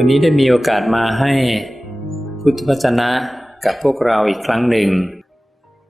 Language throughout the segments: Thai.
วันนี้ได้มีโอกาสมาให้พุทธวจนะกับพวกเราอีกครั้งหนึ่ง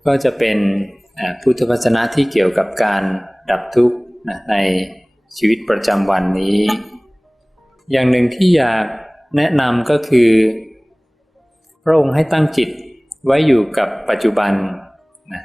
ก็จะเป็นพุทธวจนะที่เกี่ยวกับการดับทุกข์นะในชีวิตประจำวันนี้ อย่างหนึ่งที่อยากแนะนำก็คือ พระองค์ให้ตั้งจิตไว้อยู่กับปัจจุบันนะ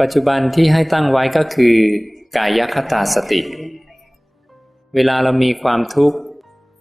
ปัจจุบันที่ให้ตั้งไว้ก็คือกายคตาสติ เวลาเรามีความทุกข์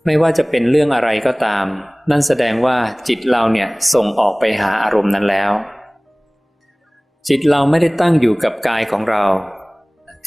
ไม่ว่าจะเป็นเรื่องอะไรก็ตาม นั่นแสดงว่าจิตเราเนี่ยส่งออกไปหาอารมณ์นั้นแล้ว จิตเราไม่ได้ตั้งอยู่กับกายของเรา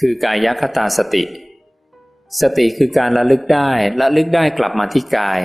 คือกายคตาสติ สติคือการระลึกได้ระลึกได้กลับมาที่กาย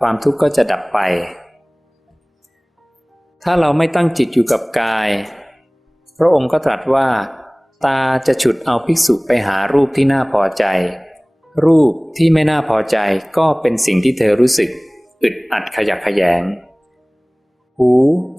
ความทุกข์ก็จะดับไป ถ้าเราไม่ตั้งจิตอยู่กับกาย พระองค์ก็ตรัสว่า ตาจะฉุดเอาภิกษุไปหารูปที่น่าพอใจ รูปที่ไม่น่าพอใจก็เป็นสิ่งที่เธอรู้สึก อึดอัดขยักขยง หู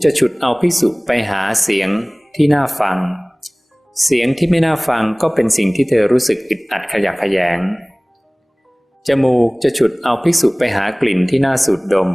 จะฉุดเอาภิกษุไปหาเสียงที่น่าฟัง เสียงที่ไม่น่าฟังก็เป็นสิ่งที่เธอรู้สึกอึดอัดขยักขยง จมูกจะฉุดเอาภิกษุไปหากลิ่นที่น่าสูดดม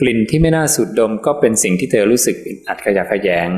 กลิ่นที่ไม่น่าสูดดมก็เป็นสิ่งที่เธอรู้สึกอึดอัดขยักขยง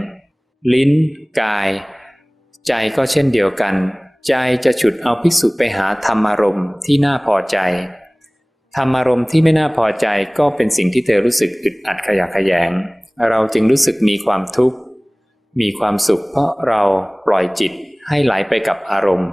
ลิ้น กาย ใจก็เช่นเดียวกัน ใจจะฉุดเอาภิกษุไปหาธรรมารมณ์ที่น่าพอใจ ธรรมารมณ์ที่ไม่น่าพอใจก็เป็นสิ่งที่เธอรู้สึกอึดอัดขยักขยง เราจึงรู้สึกมีความทุกข์ มีความสุขเพราะเราปล่อยจิตให้ไหลไปกับอารมณ์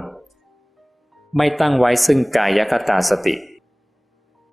ไม่ตั้งไว้ซึ่งกายคตาสติ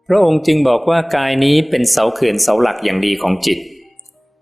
พระองค์จึงบอกว่ากายนี้เป็นเสาเขื่อนเสาหลักอย่างดีของจิต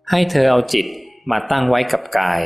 ให้เธอเอาจิตมาตั้งไว้กับกาย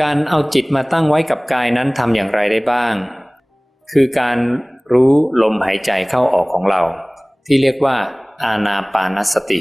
การเอาจิตมาตั้งไว้กับกายนั้นทำอย่างไรได้บ้าง คือการรู้ลมหายใจเข้าออกของเรา ที่เรียกว่า อานาปานสติ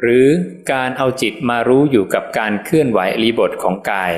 หรือการเอาจิตมารู้อยู่กับการเคลื่อนไหวริบทของกาย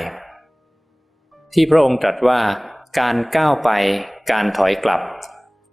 ที่พระองค์ตรัสว่า การก้าวไป การถอยกลับ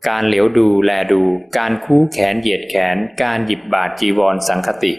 การเหลียวดูแลดู การคู่แขนเหยียดแขน การหยิบบาทจีวรสังคติ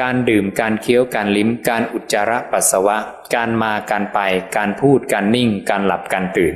การดื่มการเคี้ยวการลิ้ม การอุจจาระปัสสาวะ การมาการไป การพูดการนิ่ง การหลับการตื่น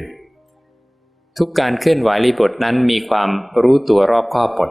ทุกการเคลื่อนไหวรีบทนั้นมีความรู้ตัวรอบคอบหมด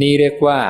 นี่เรียกว่า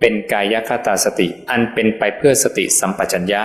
เป็นกายคตาสติ อันเป็นไปเพื่อสติสัมปชัญญะ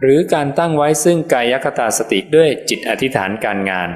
หรือการตั้งไว้ซึ่งกายคตาสติด้วยจิตอธิษฐานการงาน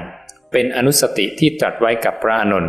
เป็นอนุสติที่ตรัสไว้กับพระอานน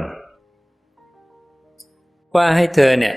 ว่าให้เธอเนี่ย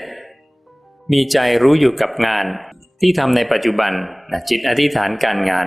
มีใจรู้อยู่กับงานที่ทำในปัจจุบันนะจิตอธิษฐานการงาน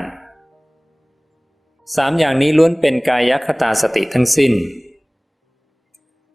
สามอย่างนี้ล้วนเป็นกายคตาสติทั้งสิ้น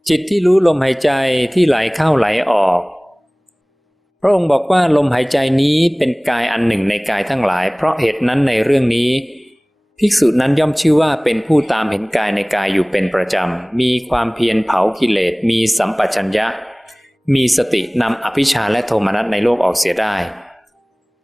จิตที่รู้ลมหายใจที่ไหลเข้าไหลออก พระองค์บอกว่าลมหายใจนี้เป็นกายอันหนึ่งในกายทั้งหลาย เพราะเหตุนั้นในเรื่องนี้ ภิกษุนั้นย่อมชื่อว่าเป็นผู้ตามเห็นกายในกายอยู่เป็นประจำ มีความเพียรเผากิเลสมีสัมปชัญญะ มีสตินำอภิชาและโทมนัสในโลกออกเสียได้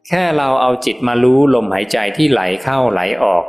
แค่เราเอาจิตมารู้ลมหายใจที่ไหลเข้าไหลออก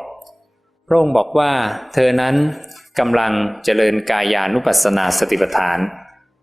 พระองค์บอกว่า เธอนั้นกำลังเจริญกายานุปัสสนาสติปัฏฐาน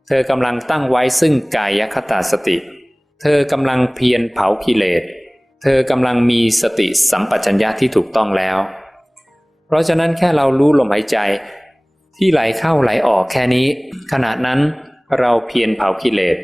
เธอกำลังตั้งไว้ซึ่งกายคตาสติ เธอกำลังเพียรเผากิเลส เธอกำลังมีสติสัมปชัญญะที่ถูกต้องแล้ว เพราะฉะนั้นแค่เรารู้ลมหายใจที่ไหลเข้าไหลออกแค่นี้ ขณะนั้น เราเพียรเผากิเลส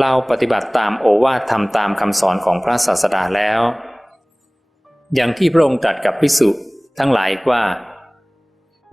เราปฏิบัติตามโอวาททำตามคำสอนของพระศาสดาแล้ว อย่างที่พระองค์ตรัสกับภิกษุทั้งหลายว่า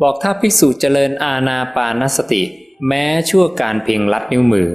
บอกถ้าภิกษุเจริญอาณาปานสติ แม้ชั่วการเพียงลัดนิ้วมือ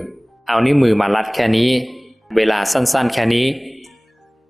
เอานิ้วมือมาลัดแค่นี้ เวลาสั้นๆ แค่นี้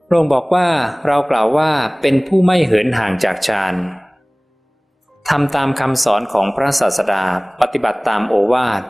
พระองค์บอกว่าเรากล่าวว่าเป็นผู้ไม่เหินห่างจากฌานทำตามคำสอนของพระศาสดาปฏิบัติตามโอวาท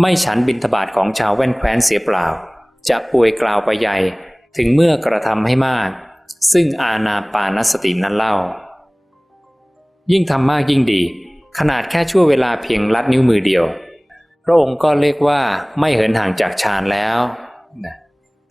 ไม่ฉันบินทบาทของชาวแว่นแคว้นเสียเปล่า จะป่วยกล่าวไปใหญ่ถึงเมื่อกระทำให้มาก ซึ่งอาณาปานสตินั้นเล่า ยิ่งทำมากยิ่งดี ขนาดแค่ชั่วเวลาเพียงลัดนิ้วมือเดียว พระองค์ก็เรียกว่าไม่เหินห่างจากฌานแล้ว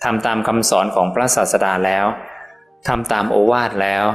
ทำตามคำสอนของพระศาสดาแล้วทำตามโอวาทแล้ว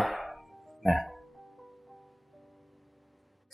นะ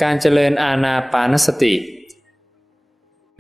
การเจริญอาณาปานสติ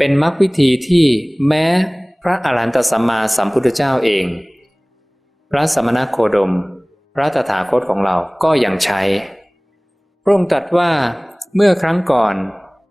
เป็นมรรควิธีที่แม้พระอรหันตสัมมาสัมพุทธเจ้าเอง พระสมณโคดม พระตถาคตของเราก็ยังใช้ พระองค์ตรัสว่าเมื่อครั้งก่อน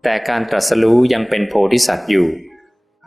แต่การตรัสรู้ยังเป็นโพธิสัตว์อยู่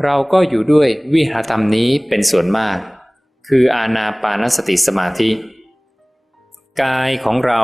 เราก็อยู่ด้วยวิหารธรรมนี้เป็นส่วนมาก คืออาณาปานสติสมาธิ กายของเรา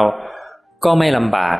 ก็ไม่ลำบาก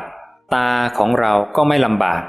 ตาของเราก็ไม่ลำบาก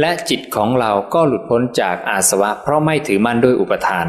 และจิตของเราก็หลุดพ้นจากอาสวะ เพราะไม่ถือมั่นด้วยอุปทาน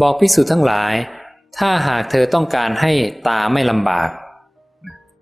บอกพิสูจน์ทั้งหลาย ถ้าหากเธอต้องการให้ตาไม่ลำบาก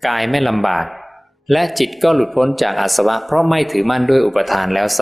กายไม่ลำบาก และจิตก็หลุดพ้นจากอาสวะ เพราะไม่ถือมั่นด้วยอุปทานแล้วไซ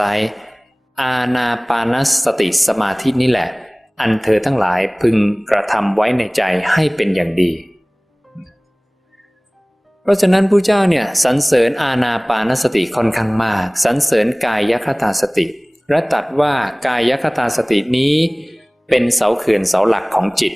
อาณาปานสติสมาธินี่แหละ อันเธอทั้งหลายพึงกระทำไว้ในใจให้เป็นอย่างดี เพราะฉะนั้นผู้เจ้าเนี่ยสรรเสริญอาณาปานสติค่อนข้างมากสรรเสริญกายยคตาสติ และตัดว่ากายยคตาสตินี้เป็นเสาเขื่อนเสาหลักของจิต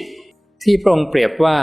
ที่พระองค์เปรียบว่า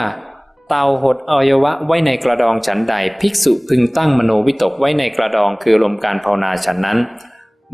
เตาหดอวัยวะไว้ในกระดองฉันใด ภิกษุพึงตั้งมโนวิตกไว้ในกระดองคือลมการภาวนาฉันนั้น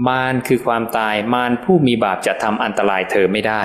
มารคือความตายมารผู้มีบาปจะทำอันตรายเธอไม่ได้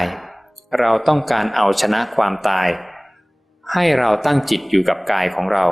เราต้องการเอาชนะความตาย ให้เราตั้งจิตอยู่กับกายของเรา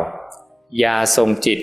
ย่าส่งจิต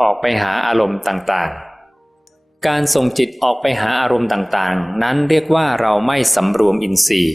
ออกไปหาอารมณ์ต่างๆ การส่งจิตออกไปหาอารมณ์ต่างๆ นั้นเรียกว่าเราไม่สำรวมอินทรีย์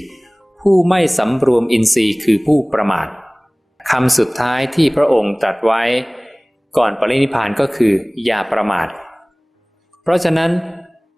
ผู้ไม่สำรวมอินทรีย์คือผู้ประมาทคำสุดท้ายที่พระองค์ตรัสไว้ ก่อนปรินิพพานก็คืออย่าประมาท เพราะฉะนั้น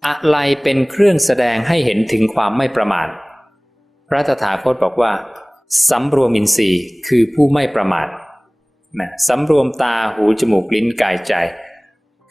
อะไรเป็นเครื่องแสดงให้เห็นถึงความไม่ประมาทพระตถาคตบอกว่าสำรวมอินทรีย์คือผู้ไม่ประมาท นะสำรวมตาหูจมูกลิ้นกายใจ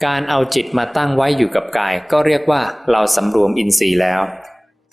การเอาจิตมาตั้งไว้อยู่กับกาย ก็เรียกว่าเราสำรวมอินทรีย์แล้ว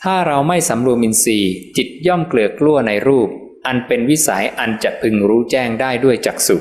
ถ้าเราไม่สำรวมอินทรีย์ จิตย่อมเกลือกลั้วในรูป อันเป็นวิสัยอันจะพึงรู้แจ้งได้ด้วยจักษุ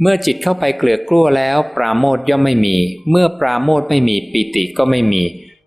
เมื่อจิตเข้าไปเกลือกลั้วแล้ว ปราโมทย่อมไม่มี เมื่อปราโมทไม่มีปิติก็ไม่มี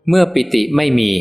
เมื่อปิติไม่มี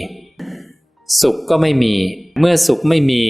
สุขก็ไม่มี เมื่อสุขไม่มี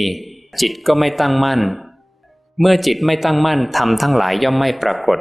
จิตก็ไม่ตั้งมั่น เมื่อจิตไม่ตั้งมั่นธรรมทั้งหลายย่อมไม่ปรากฏ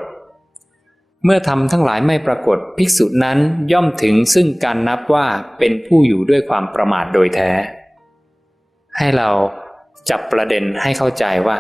เมื่อธรรมทั้งหลายไม่ปรากฏ ภิกษุนั้นย่อมถึงซึ่งการนับว่าเป็นผู้อยู่ด้วยความประมาทโดยแท้ ให้เราจับประเด็นให้เข้าใจว่า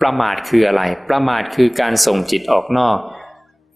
ประมาทคืออะไร ประมาทคือการส่งจิตออกนอก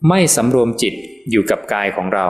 ไม่สำรวมจิตอยู่กับกายของเรา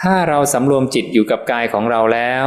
ถ้าเราสำรวมจิตอยู่กับกายของเราแล้ว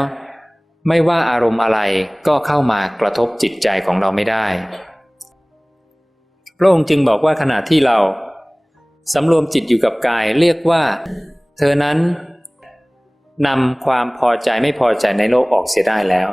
ไม่ว่าอารมณ์อะไรก็เข้ามากระทบจิตใจของเราไม่ได้ พระองค์จึงบอกว่าขณะที่เราสำรวมจิตอยู่กับกาย เรียกว่า เธอนั้นนำความพอใจไม่พอใจในโลกออกเสียได้แล้ว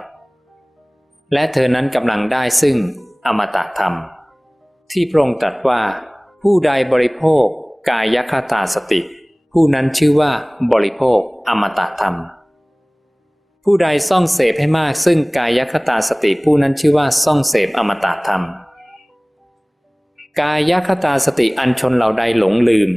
และเธอนั้นกำลังได้ซึ่งอมตะธรรม ที่พระองค์ตรัสว่า ผู้ใดบริโภคกายคตาสติ ผู้นั้นชื่อว่าบริโภคอมตะธรรม ผู้ใดซ่องเสพให้มากซึ่งกายคตาสติ ผู้นั้นชื่อว่าซ่องเสพอมตะธรรม กายคตาสติอันชนเหล่าใดหลงลืม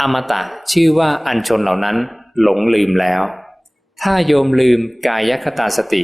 อมตะชื่อว่าอันชนเหล่านั้นหลงลืมแล้ว ถ้าโยมลืมกายคตาสติ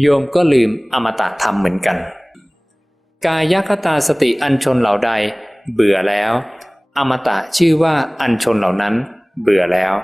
โยมก็ลืมอมตะธรรมเหมือนกัน กายคตาสติอันชนเหล่าใด เบื่อแล้ว อมตะชื่อว่าอันชนเหล่านั้น เบื่อแล้ว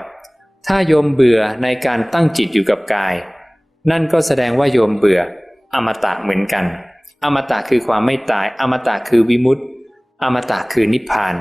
ถ้าโยมเบื่อในการตั้งจิตอยู่กับกาย นั่นก็แสดงว่าโยมเบื่อ อมตะเหมือนกัน อมตะคือความไม่ตาย อมตะคือวิมุตติ อมตะคือนิพพาน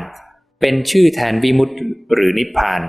เป็นชื่อแทนวิมุตติหรือนิพพาน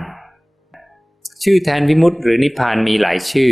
ชื่อแทนวิมุตติหรือนิพพานมีหลายชื่อ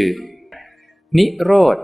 นิโรธ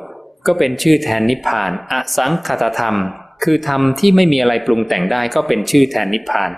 ก็เป็นชื่อแทนนิพพาน อสังคตธรรม คือธรรมที่ไม่มีอะไรปรุงแต่งได้ก็เป็นชื่อแทนนิพพาน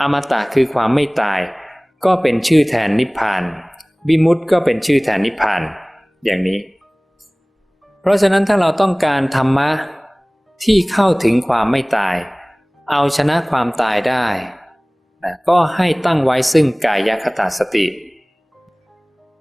อมตะคือความไม่ตาย ก็เป็นชื่อแทนนิพพาน วิมุตติก็เป็นชื่อแทนนิพพาน อย่างนี้ เพราะฉะนั้นถ้าเราต้องการธรรมะที่เข้าถึงความไม่ตาย เอาชนะความตายได้ ก็ให้ตั้งไว้ซึ่งกายคตาสติ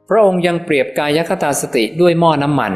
พระองค์ยังเปรียบกายคตาสติด้วยหม้อน้ำมัน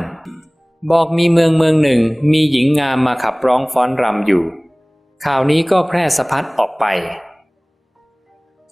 บอกมีเมืองเมืองหนึ่งมีหญิงงามมาขับร้องฟ้อนรำอยู่ ข่าวนี้ก็แพร่สะพัดออกไป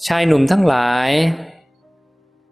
ชายหนุ่มทั้งหลาย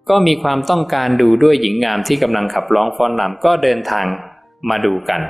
ก็มีความต้องการดูด้วยหญิงงามที่กำลังขับร้องฟ้อนรำก็เดินทางมาดูกัน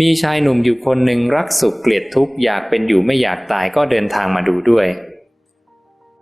มีชายหนุ่มอยู่คนหนึ่งรักสุขเกลียดทุกข์อยากเป็นอยู่ไม่อยากตายก็เดินทางมาดูด้วย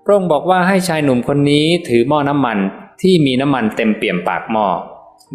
พระองค์บอกว่าให้ชายหนุ่มคนนี้ถือหม้อน้ำมันที่มีน้ำมันเต็มเปี่ยมปากหม้อ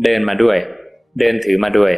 เดินมาด้วย เดินถือมาด้วย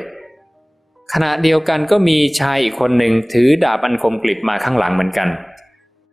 ขณะเดียวกันก็มีชายอีกคนหนึ่งถือดาบอันคมกลิบมาข้างหลังเหมือนกัน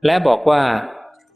และบอกว่า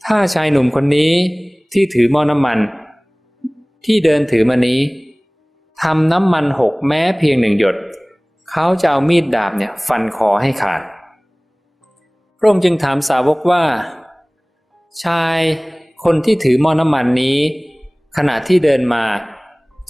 ถ้าชายหนุ่มคนนี้ที่ถือหม้อน้ำมัน ที่เดินถือมานี้ทำน้ำมันหกแม้เพียงหนึ่งหยด เขาจะเอามีดดาบเนี่ยฟันคอให้ขาด พระองค์จึงถามสาวกว่า ชายคนที่ถือหม้อน้ำมันนี้ ขณะที่เดินมา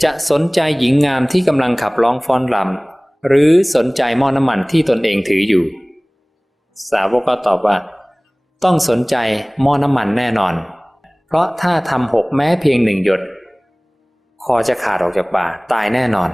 จะสนใจหญิงงามที่กำลังขับร้องฟ้อนรำหรือสนใจหม้อน้ำมันที่ตนเองถืออยู่ สาวกก็ตอบว่า ต้องสนใจหม้อน้ำมันแน่นอน เพราะถ้าทำหกแม้เพียงหนึ่งหยด คอจะขาดออกจากบ่าตายแน่นอน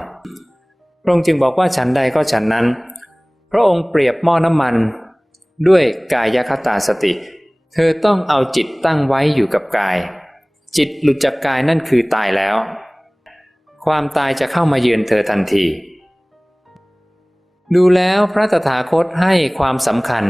พระองค์จึงบอกว่าฉันใดก็ฉันนั้น พระองค์เปรียบหม้อน้ำมัน ด้วยกายคตาสติ เธอต้องเอาจิตตั้งไว้อยู่กับกาย จิตหลุดจากกายนั่นคือตายแล้ว ความตายจะเข้ามาเยือนเธอทันที ดูแล้วพระตถาคตให้ความสำคัญ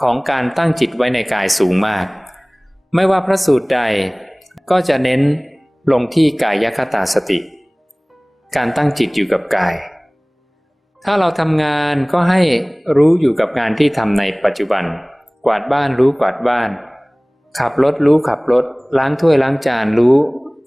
ของการตั้งจิตไว้ในกายสูงมาก ไม่ว่าพระสูตรใดก็จะเน้นลงที่กายคตาสติ การตั้งจิตอยู่กับกาย ถ้าเราทำงานก็ให้รู้อยู่กับงานที่ทำในปัจจุบัน กวาดบ้านรู้กวาดบ้าน ขับรถรู้ขับรถ ล้างถ้วยล้างจานรู้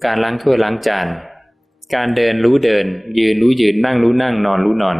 การล้างถ้วยล้างจาน การเดินรู้เดิน ยืนรู้ยืนนั่งรู้นั่งนอนรู้นอน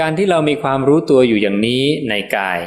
การที่เรามีความรู้ตัวอยู่อย่างนี้ในกาย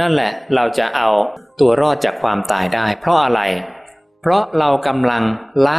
นั่นแหละเราจะเอาตัวรอดจากความตายได้ เพราะอะไร เพราะเรากำลังละ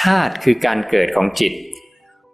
ชาติคือการเกิดของจิต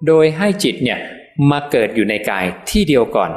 โดยให้จิตเนี่ยมาเกิดอยู่ในกายที่เดียวก่อน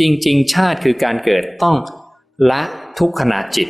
จริงๆ ชาติคือการเกิดต้องละทุกขณะจิต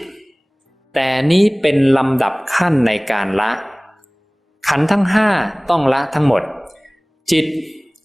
แต่นี้เป็นลำดับขั้นในการละ ขันทั้งห้าต้องละทั้งหมด จิต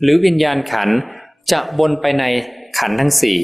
หรือวิญญาณขันจะบนไปในขันทั้งสี่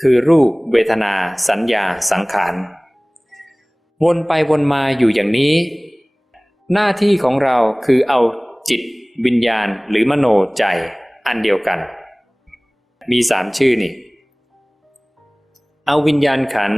คือรูปเวทนา สัญญาสังขาร วนไปวนมาอยู่อย่างนี้ หน้าที่ของเราคือเอาจิต วิญญาณหรือมโนใจอันเดียวกัน มีสามชื่อนี่ เอาวิญญาณขัน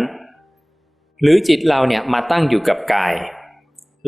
หรือจิตเราเนี่ยมาตั้งอยู่กับกาย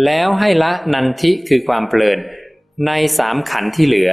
แล้วให้ละนันทิคือความเพลิน ในสามขันที่เหลือ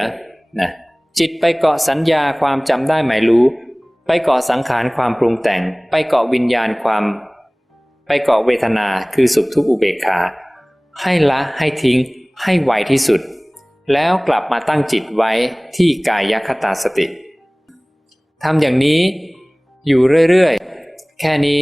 นะจิตไปเกาะสัญญาความจำได้หมายรู้ ไปเกาะสังขารความปรุงแต่ง ไปเกาะวิญญาณความ ไปเกาะเวทนาคือสุขทุกข์อุเบกขา ให้ละให้ทิ้งให้ไวที่สุด แล้วกลับมาตั้งจิตไว้ที่กายคตาสติทำอย่างนี้อยู่เรื่อยๆ แค่นี้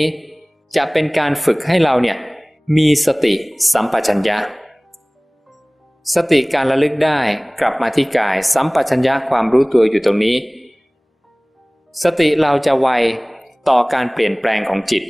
จะเป็นการฝึกให้เราเนี่ยมีสติสัมปชัญญะ สติการระลึกได้กลับมาที่กายสัมปชัญญะความรู้ตัวอยู่ตรงนี้ สติเราจะไวต่อการเปลี่ยนแปลงของจิต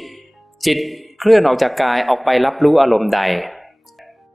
จิตเคลื่อนออกจากกายออกไปรับรู้อารมณ์ใด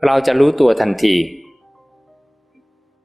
เราจะรู้ตัวทันที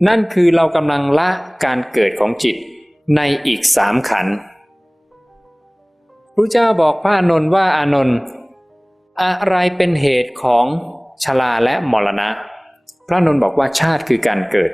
นั่นคือเรากำลังละการเกิดของจิตในอีกสามขันพระเจ้าบอกพระอานนท์ว่าอานนท์อะไรเป็นเหตุของชราและมรณะ พระอานนท์บอกว่าชาติคือการเกิด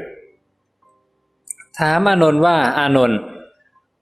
ถามอานนท์ว่าอานนท์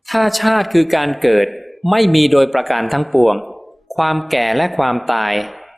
ถ้าชาติคือการเกิดไม่มีโดยประการทั้งปวง ความแก่และความตาย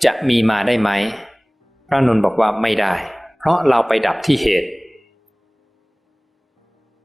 จะมีมาได้ไหม ระนนท์บอกว่าไม่ได้ เพราะเราไปดับที่เหตุ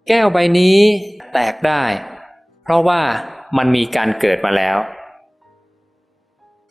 แก้วใบนี้แตกได้ เพราะว่ามันมีการเกิดมาแล้ว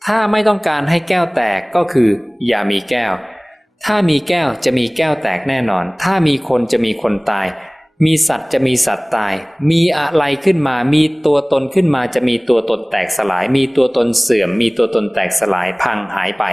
ถ้าไม่ต้องการให้แก้วแตกก็คือ อย่ามีแก้ว ถ้ามีแก้วจะมีแก้วแตกแน่นอน ถ้ามีคนจะมีคนตาย มีสัตว์จะมีสัตว์ตาย มีอะไรขึ้นมา มีตัวตนขึ้นมาจะมีตัวตนแตกสลาย มีตัวตนเสื่อม มีตัวตนแตกสลายพังหายไป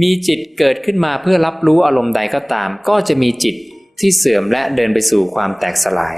มีจิตเกิดขึ้นมาเพื่อรับรู้อารมณ์ใดก็ตาม ก็จะมีจิตที่เสื่อมและเดินไปสู่ความแตกสลาย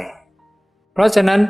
เพราะฉะนั้น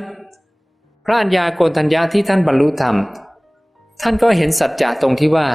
พระัญญาโกณทัญญาที่ท่านบรรลุธรรม ท่านก็เห็นสัจจะตรงที่ว่า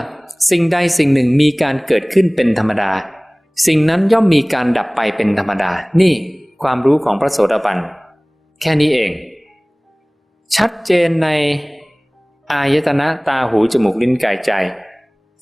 สิ่งใดสิ่งหนึ่งมีการเกิดขึ้นเป็นธรรมดา สิ่งนั้นย่อมมีการดับไปเป็นธรรมดา นี่ความรู้ของพระโสดาบัน แค่นี้เอง ชัดเจนในอายตนะตาหูจมูกลิ้นกายใจ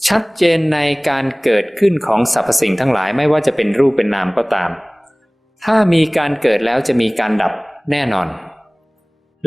ชัดเจนในการเกิดขึ้นของสรรพสิ่งทั้งหลายไม่ว่าจะเป็นรูปเป็นนามก็ตาม ถ้ามีการเกิดแล้วจะมีการดับแน่นอน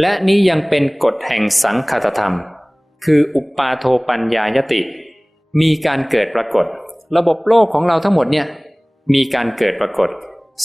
และนี้ยังเป็นกฎแห่งสังคตธรรม คืออุปาโทปัญญายติ มีการเกิดปรากฏ ระบบโลกของเราทั้งหมดเนี่ยมีการเกิดปรากฏ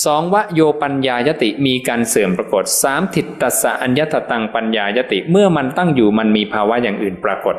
สองวโยปัญญายติมีการเสื่อมปรากฏสามทิฏตัสสะอัญญตตังปัญญายติเมื่อมันตั้งอยู่มันมีภาวะอย่างอื่นปรากฏ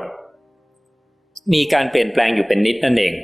มีการเปลี่ยนแปลงอยู่เป็นนิดนั่นเอง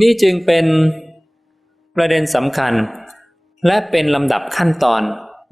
นี่จึงเป็นประเด็นสำคัญ และเป็นลำดับขั้นตอน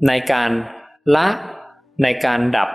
ในการละในการดับ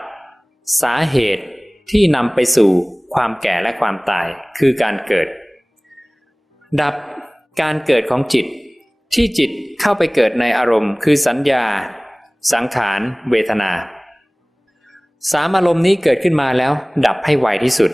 สาเหตุที่นำไปสู่ความแก่และความตายคือการเกิด ดับการเกิดของจิต ที่จิตเข้าไปเกิดในอารมณ์ คือสัญญา สังขาร เวทนา สามอารมณ์นี้เกิดขึ้นมาแล้ว ดับให้ไวที่สุด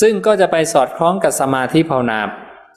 ซึ่งก็จะไปสอดคล้องกับสมาธิภาวนา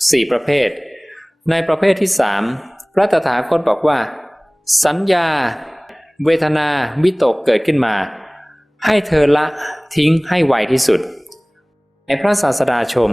สี่ประเภท ในประเภทที่สามพระตถาคตบอกว่า สัญญา เวทนา วิตกเกิดขึ้นมา ให้เธอละทิ้งให้ไวที่สุด ในพระศาสดาชม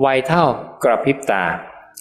ไวเท่ากระพริบตา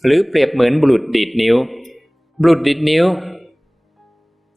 หรือเปรียบเหมือนบุรุษดีดนิ้ว บุรุษดีดนิ้ว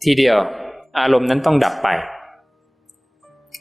ทีเดียว อารมณ์นั้นต้องดับไป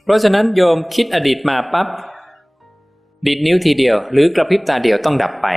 เพราะฉะนั้นโยมคิดอดีตมาปับ๊บดีดนิ้วทีเดียว หรือกระพริบตาเดียวต้องดับไป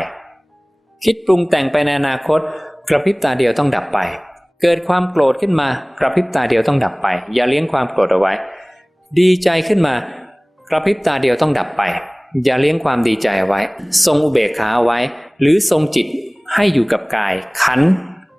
คิดปรุงแต่งไปในอนาคต กระพริบตาเดียวต้องดับไป เกิดความโกรธขึ้นมากระพริบตาเดียวต้องดับไป อย่าเลี้ยงความโกรธเอาไว้ ดีใจขึ้นมากระพริบตาเดียวต้องดับไป อย่าเลี้ยงความดีใจไว้ ทรงอุเบกขาไว้ หรือทรงจิตให้อยู่กับกาย ขัน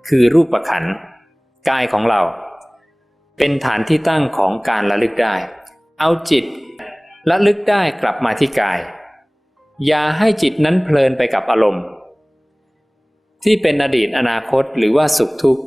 คือรูปขันกายของเรา เป็นฐานที่ตั้งของการระลึกได้ เอาจิตระลึกได้กลับมาที่กาย อย่าให้จิตนั้นเพลินไปกับอารมณ์ ที่เป็นอดีตอนาคตหรือว่าสุขทุกข์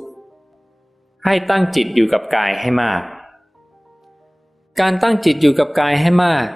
ให้ตั้งจิตอยู่กับกายให้มาก การตั้งจิตอยู่กับกายให้มาก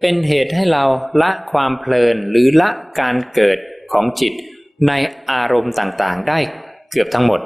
เป็นเหตุให้เราละความเพลินหรือละการเกิดของจิตในอารมณ์ต่างๆ ได้เกือบทั้งหมด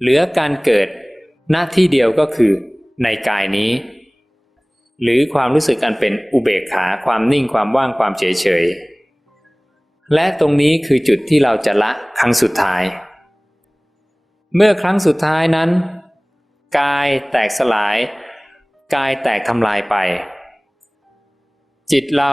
เหลือการเกิดหน้าที่เดียวก็คือในกายนี้ หรือความรู้สึกอันเป็นอุเบกขาความนิ่งความว่างความเฉยเฉยและตรงนี้คือจุดที่เราจะละครั้งสุดท้าย เมื่อครั้งสุดท้ายนั้น กายแตกสลาย กายแตกทำลายไป จิตเรา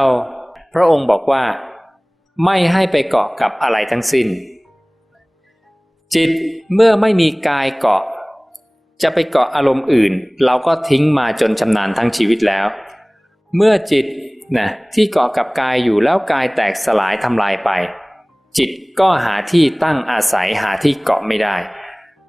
พระองค์บอกว่า ไม่ให้ไปเกาะกับอะไรทั้งสิ้น จิตเมื่อไม่มีกายเกาะ จะไปเกาะอารมณ์อื่น เราก็ทิ้งมาจนชำนาญทั้งชีวิตแล้ว เมื่อจิตนะที่เกาะกับกายอยู่แล้วกายแตกสลายทำลายไป จิตก็หาที่ตั้งอาศัยหาที่เกาะไม่ได้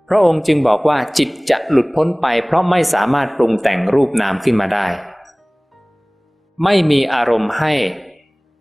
พระองค์จึงบอกว่าจิตจะหลุดพ้นไป เพราะไม่สามารถปรุงแต่งรูปนามขึ้นมาได้ ไม่มีอารมณ์ให้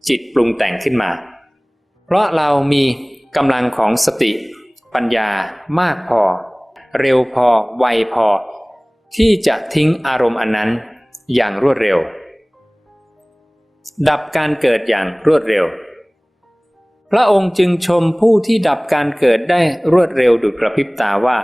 จิตปรุงแต่งขึ้นมา เพราะเรามีกำลังของสติปัญญามากพอ เร็วพอไวพอ ที่จะทิ้งอารมณ์อันนั้นอย่างรวดเร็ว ดับการเกิดอย่างรวดเร็ว พระองค์จึงชมผู้ที่ดับการเกิดได้รวดเร็วดุจกระพริบตาว่า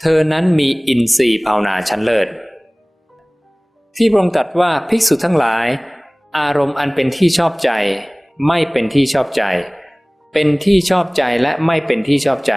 เธอนั้นมีอินทรีย์ภาวนาชั้นเลิศ ที่พระองค์ตรัสว่าภิกษุทั้งหลาย อารมณ์อันเป็นที่ชอบใจ ไม่เป็นที่ชอบใจ เป็นที่ชอบใจและไม่เป็นที่ชอบใจ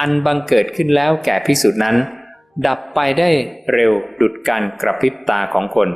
อันบังเกิดขึ้นแล้วแก่ภิกษุนั้น ดับไปได้เร็วดุดการกระพริบตาของคน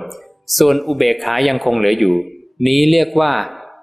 ส่วนอุเบกขายังคงเหลืออยู่ นี้เรียกว่า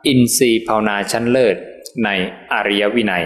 อินทรีย์ภาวนาชั้นเลิศ ในอริยวินัย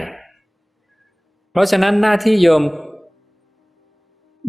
เพราะฉะนั้นหน้าที่โยม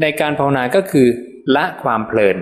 ในการภาวนาก็คือ ละความเพลิน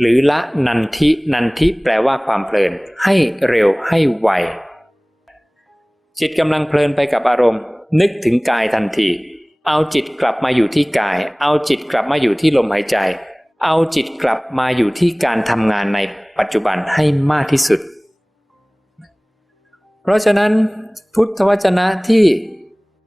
หรือละนันทินันทิแปลว่าความเพลิน ให้เร็วให้ไวจิตกำลังเพลินไปกับอารมณ์ นึกถึงกายทันที เอาจิตกลับมาอยู่ที่กาย เอาจิตกลับมาอยู่ที่ลมหายใจ เอาจิตกลับมาอยู่ที่การทำงานในปัจจุบันให้มากที่สุด เพราะฉะนั้นพุทธวจนะที่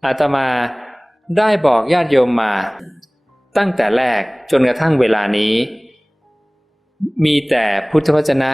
อาตมาได้บอกญาติโยมมา ตั้งแต่แรกจนกระทั่งเวลานี้ มีแต่พุทธวจนะ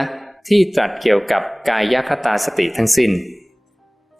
ที่ตรัสเกี่ยวกับกายคตาสติทั้งสิ้น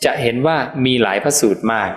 จะเห็นว่ามีหลายพระสูตรมาก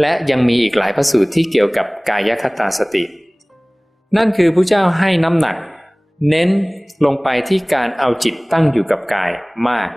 และยังมีอีกหลายพระสูตรที่เกี่ยวกับกายคตาสติ นั่นคือพระเจ้าให้น้ำหนัก เน้นลงไปที่การเอาจิตตั้งอยู่กับกายมาก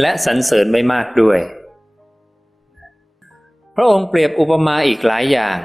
และสรรเสริญไม่มากด้วย พระองค์เปรียบอุปมาอีกหลายอย่าง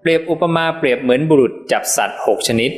เปรียบอุปมาเปรียบเหมือนบุรุษจับสัตว์หกชนิด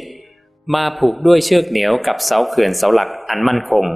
มาผูกด้วยเชือกเหนียวกับเสาเขื่อนเสาหลักอันมั่นคง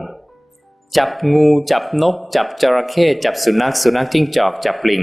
จับงูจับนก จับจระเข้จับสุนัขสุนัขจิ้งจอกจับลิง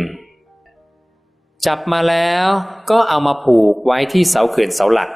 จับมาแล้วก็เอามาผูกไว้ที่เสาเขื่อนเสาหลัก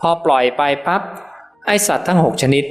พอปล่อยไปปั๊บไอสัตว์ทั้งหกชนิด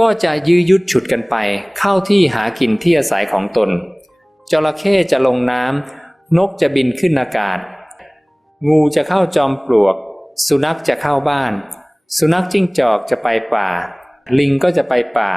ก็จะยื้อยุดฉุดกันไป เข้าที่หากินที่อาศัยของตน จระเข้จะลงน้ำนกจะบินขึ้นอากาศ งูจะเข้าจอมปลวก สุนัขจะเข้าบ้าน สุนัขจิ้งจอกจะไปป่า ลิงก็จะไปป่า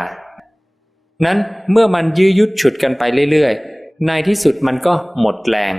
นั้นเมื่อมันยื้อยุดฉุดกันไปเรื่อยๆ ในที่สุดมันก็หมดแรง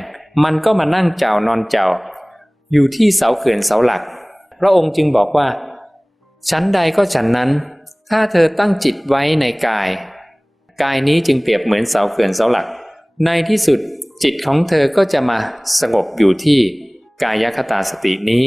มันก็มานั่งเจ้านอนเจ้า อยู่ที่เสาเขื่อนเสาหลัก พระองค์จึงบอกว่าชั้นใดก็ฉันนั้น ถ้าเธอตั้งจิตไว้ในกาย กายนี้จึงเปรียบเหมือนเสาเขื่อนเสาหลัก ในที่สุดจิตของเธอก็จะมาสงบอยู่ที่กายคตาสตินี้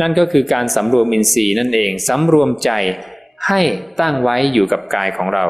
นั่นก็คือการสำรวมอินทรีย์นั่นเองสำรวมใจ ให้ตั้งไว้อยู่กับกายของเรา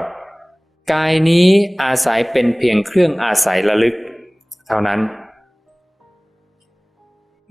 กายนี้อาศัยเป็นเพียงเครื่องอาศัยระลึก เท่านั้น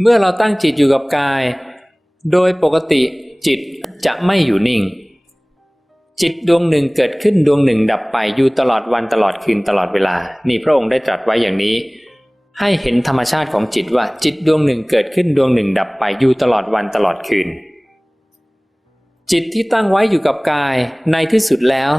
เมื่อเราตั้งจิตอยู่กับกาย โดยปกติจิตจะไม่อยู่นิ่ง จิตดวงหนึ่งเกิดขึ้นดวงหนึ่งดับไปอยู่ตลอดวันตลอดคืนตลอดเวลา นี่พระองค์ได้ตรัสไว้อย่างนี้ ให้เห็นธรรมชาติของจิตว่าจิตดวงหนึ่งเกิดขึ้นดวงหนึ่งดับไปอยู่ตลอดวันตลอดคืน จิตที่ตั้งไว้อยู่กับกายในที่สุดแล้ว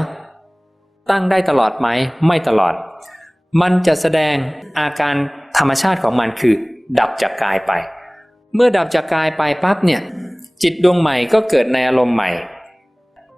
ตั้งได้ตลอดไหม ไม่ตลอด มันจะแสดงอาการธรรมชาติของมันคือ ดับจากกายไป เมื่อดับจากกายไปปั๊บเนี่ย จิตดวงใหม่ก็เกิดในอารมณ์ใหม่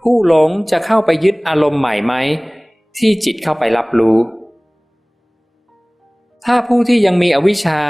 ผู้หลงจะเข้าไปยึดอารมณ์ใหม่ไหมที่จิตเข้าไปรับรู้ ถ้าผู้ที่ยังมีอวิชชา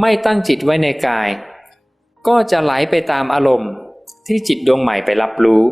ไม่ตั้งจิตไว้ในกาย ก็จะไหลไปตามอารมณ์ ที่จิตดวงใหม่ไปรับรู้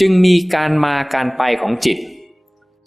จึงมีการมาการไปของจิต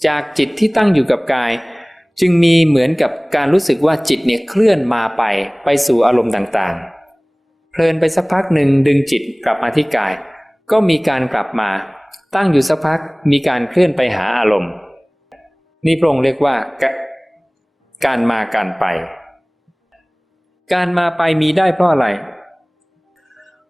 จากจิตที่ตั้งอยู่กับกาย จึงมีเหมือนกับการรู้สึกว่าจิตเนี่ยเคลื่อนมาไปไปสู่อารมณ์ต่างๆ เพลินไปสักพักหนึ่งดึงจิตกลับมาที่กาย ก็มีการกลับมา ตั้งอยู่สักพักมีการเคลื่อนไปหาอารมณ์ นี่พระองค์เรียกว่ากการมาการไป การมาไปมีได้เพราะอะไร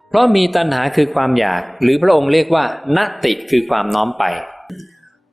เพราะมีตัณหาคือความอยาก หรือพระองค์เรียกว่านติคือความน้อมไป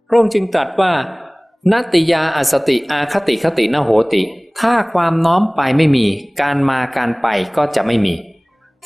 พระองค์จึงตรัสว่านติยาอสติอาคติคตินโหติ ถ้าความน้อมไปไม่มี การมาการไปก็จะไม่มี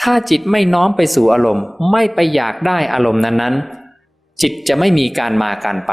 ถ้าจิตไม่น้อมไปสู่อารมณ์ ไม่ไปอยากได้อารมณ์นั้นๆ จิตจะไม่มีการมาการไป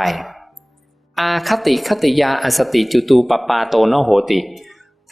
อาคติคติยาอสติจุตูปปาโตนโหติ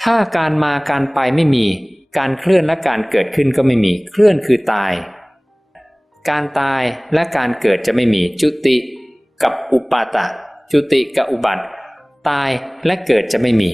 ถ้าการมาการไปไม่มี การเคลื่อนและการเกิดขึ้นก็ไม่มี เคลื่อนคือตาย การตายและการเกิดจะไม่มีจุติกับอุปาตะจุติกับอุบัติ ตายและเกิดจะไม่มี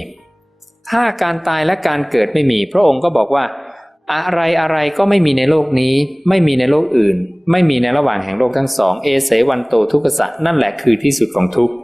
ถ้าการตายและการเกิดไม่มี พระองค์ก็บอกว่า อะไรอะไรก็ไม่มีในโลกนี้ ไม่มีในโลกอื่น ไม่มีในระหว่างแห่งโลกทั้งสอง เอเสวันโตทุกขสะนั่นแหละคือที่สุดของทุกข์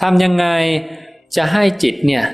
ทำยังไงจะให้จิตเนี่ย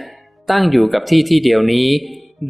ตั้งอยู่กับที่ที่เดียวนี้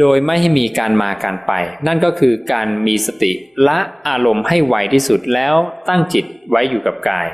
โดยไม่ให้มีการมาการไป นั่นก็คือการมีสติละอารมณ์ให้ไวที่สุดแล้วตั้งจิตไว้อยู่กับกาย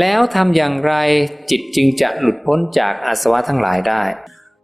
แล้วทำอย่างไรจิตจึงจะหลุดพ้นจากอาสวะทั้งหลายได้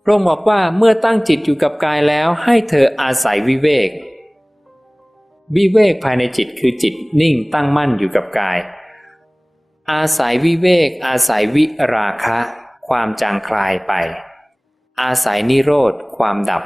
พระองค์บอกว่าเมื่อตั้งจิตอยู่กับกายแล้วให้เธออาศัยวิเวก วิเวกภายในจิตคือจิตนิ่งตั้งมั่นอยู่กับกาย อาศัยวิเวก อาศัยวิราคะ ความจางคลายไป อาศัยนิโรธความดับ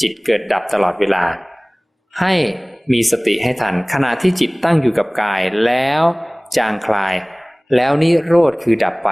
จิตเกิดดับตลอดเวลา ให้มีสติให้ทัน ขณะที่จิตตั้งอยู่กับกายแล้วจางคลาย แล้วนิโรธคือดับไป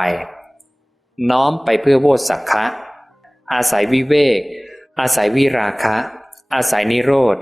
น้อมไปเพื่อโวสักคะอาศัยวิเวก อาศัยวิราคะ อาศัยนิโรธ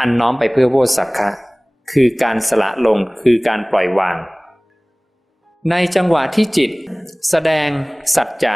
อันน้อมไปเพื่อโวสักคะคือการสละลงคือการปล่อยวาง ในจังหวะที่จิต แสดงสัจจะ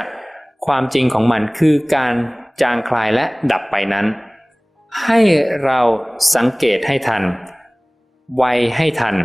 ความจริงของมันคือการจางคลายและดับไปนั้น ให้เราสังเกตให้ทัน ไวให้ทัน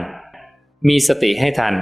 มีสติให้ทัน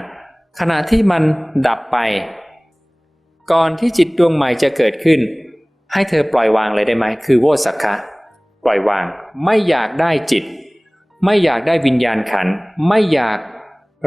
ขณะที่มันดับไป ก่อนที่จิตดวงใหม่จะเกิดขึ้น ให้เธอปล่อยวางเลยได้ไหม คือโวสักคะ ปล่อยวาง ไม่อยากได้จิต ไม่อยากได้วิญญาณขัน ไม่อยาก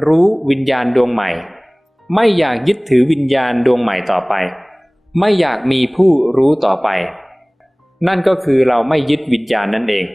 รู้วิญญาณดวงใหม่ ไม่อยากยึดถือวิญญาณดวงใหม่ต่อไป ไม่อยากมีผู้รู้ต่อไป นั่นก็คือเราไม่ยึดวิญญาณนั่นเอง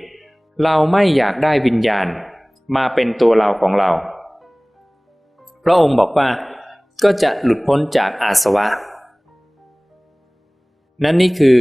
เราไม่อยากได้วิญญาณ มาเป็นตัวเราของเรา พระองค์บอกว่าก็จะหลุดพ้นจากอาสวะ นั่นนี่คือ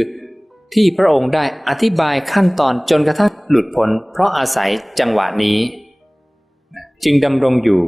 ที่พระองค์ได้อธิบายขั้นตอนจนกระทั่งหลุดพ้นเพราะอาศัยจังหวะนี้ จึงดำรงอยู่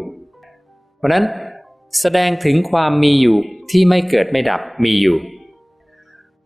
เพราะนั้นแสดงถึงความมีอยู่ที่ไม่เกิดไม่ดับมีอยู่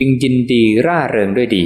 จึงยินดีร่าเริงด้วยดี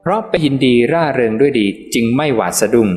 เพราะไปยินดีร่าเริงด้วยดีจึงไม่หวาดสะดุ้ง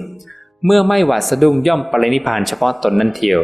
เมื่อไม่หวาดสะดุ้งย่อมปรินิพพานเฉพาะตนนั่นเทียว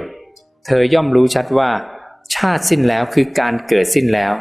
เธอย่อมรู้ชัดว่า ชาติสิ้นแล้วคือการเกิดสิ้นแล้ว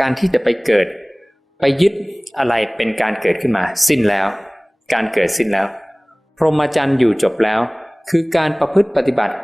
การที่จะไปเกิด ไปยึดอะไรเป็นการเกิดขึ้นมา สิ้นแล้ว การเกิดสิ้นแล้ว พรหมจรรย์อยู่จบแล้ว คือการประพฤติปฏิบัติ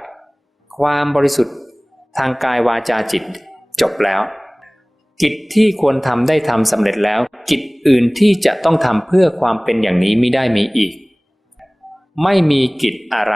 ความบริสุทธิ์ทางกายวาจาจิตจบแล้ว กิจที่ควรทำได้ทำสำเร็จแล้ว กิจอื่นที่จะต้องทำเพื่อความเป็นอย่างนี้ไม่ได้มีอีก ไม่มีกิจอะไร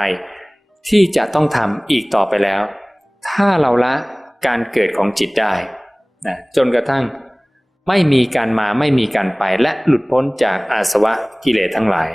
ที่จะต้องทำอีกต่อไปแล้ว ถ้าเราละการเกิดของจิตได้นะจนกระทั่ง ไม่มีการมาไม่มีการไปและหลุดพ้นจากอาสวะกิเลสทั้งหลาย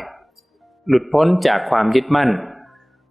หลุดพ้นจากความยึดมั่น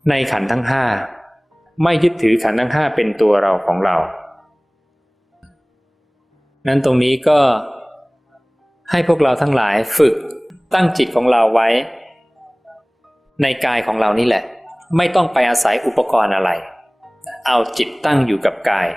ในขันทั้งห้าไม่ยึดถือขันทั้งห้าเป็นตัวเราของเรา นั้นตรงนี้ก็ให้พวกเราทั้งหลายฝึกตั้งจิตของเราไว้ ในกายของเรานี่แหละ ไม่ต้องไปอาศัยอุปกรณ์อะไร เอาจิตตั้งอยู่กับกาย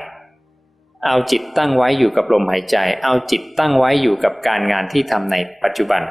เอาจิตตั้งไว้อยู่กับลมหายใจ เอาจิตตั้งไว้อยู่กับการงานที่ทำในปัจจุบัน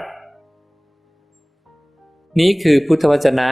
นี้คือพุทธวจนะ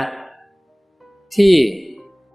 ที่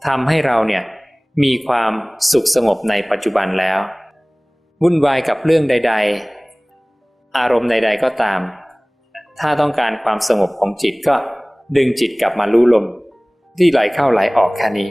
ทำให้เราเนี่ยมีความสุขสงบในปัจจุบันแล้ว วุ่นวายกับเรื่องใด ๆ อารมณ์ใด ๆ ก็ตาม ถ้าต้องการความสงบของจิตก็ดึงจิตกลับมารู้ลม ที่ไหลเข้าไหลออกแค่นี้